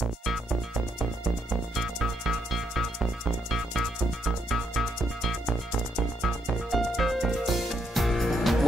What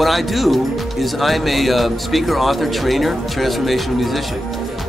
I do is I'm a um, speaker, author, trainer, transformational musician.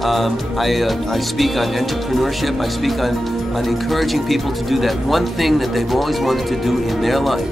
Um, I, uh, I speak on entrepreneurship. I speak on, on encouraging people to do that one thing that they've always wanted to do in their life,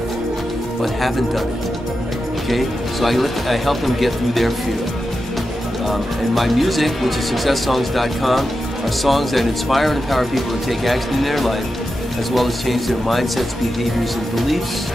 but haven't done it. Okay? So I, lift, I help them get through their fear. Um, and my music, which is successsongs.com, are songs that inspire and empower people to take action in their life, as well as change their mindsets, behaviors, and beliefs.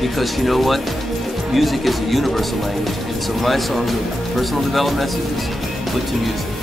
Because you know what? Music is a universal language, and so my songs are personal development messages put to music.